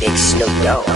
Big Snoop Dogg.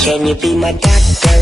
Can you be my doctor?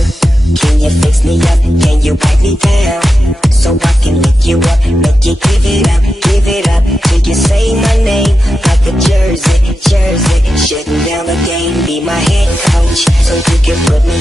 Can you fix me up? Can you wipe me down? So I can lick you up, make you give it up, give it up. Till you say my name like a jersey, jersey. Shutting down the game, be my head coach. So you can put me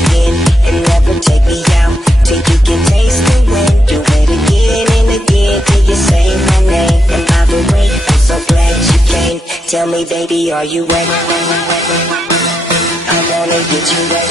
in Tell me baby, are you wet? I wanna get you wet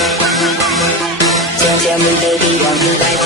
Tell, tell me baby, are you wet?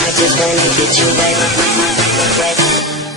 I just wanna get you wet, wet.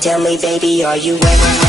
Tell me baby, are you wet?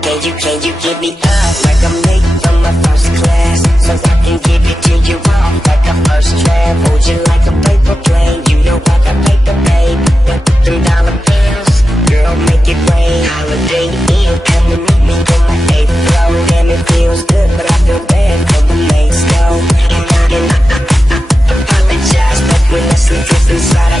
Can you, can you give me up like I'm late from my first class? So I can give it to you all like a first draft. Hold you like a paper plane, you know I got paper babe. But them dollar bills, girl make it rain. Holiday Inn, come and meet me on my eighth floor. Damn it feels good, but I feel bad for the mates though. And I, I apologize, but when I slip inside I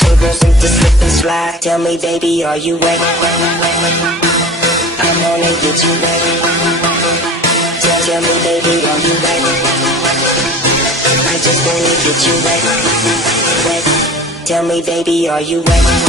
told those to slip and slide. Tell me baby, are you wet? I wanna get you wet. Tell, tell me, baby, are you wet? I just wanna get you wet. Tell me, baby, are you wet?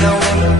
Going?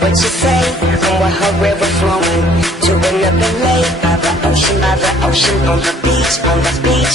What you say? From where her river flowing to another lake by the ocean, by the ocean, on the beach, on the beach.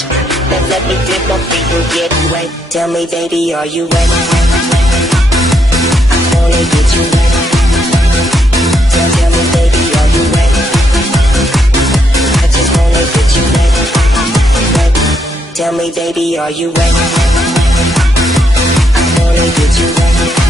Then let me dip my feet and get wet. Tell me, baby, are you wet? I wanna get you wet. Tell, tell me, baby, are you wet? I just wanna get you wet, wet. Tell me, baby, are you wet? I wanna get you wet.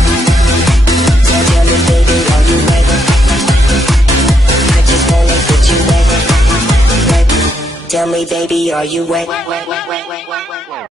Tell me, baby, are you wet? wet, wet, wet